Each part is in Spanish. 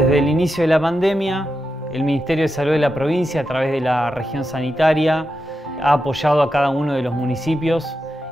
Desde el inicio de la pandemia, el Ministerio de Salud de la provincia, a través de la región sanitaria, ha apoyado a cada uno de los municipios.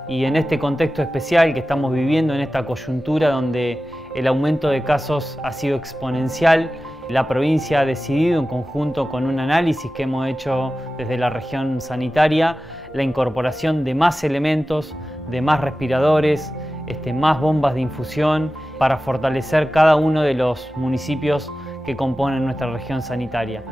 Y en este contexto especial que estamos viviendo, en esta coyuntura donde el aumento de casos ha sido exponencial, la provincia ha decidido, en conjunto con un análisis que hemos hecho desde la región sanitaria, la incorporación de más elementos, de más respiradores, este, más bombas de infusión para fortalecer cada uno de los municipios que componen nuestra región sanitaria.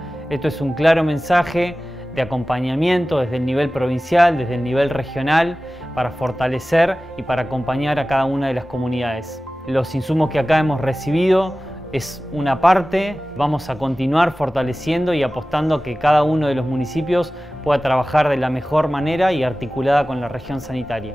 Esto es un claro mensaje de acompañamiento desde el nivel provincial, desde el nivel regional, para fortalecer y para acompañar a cada una de las comunidades. Los insumos que acá hemos recibido es una parte, vamos a continuar fortaleciendo y apostando a que cada uno de los municipios pueda trabajar de la mejor manera y articulada con la región sanitaria.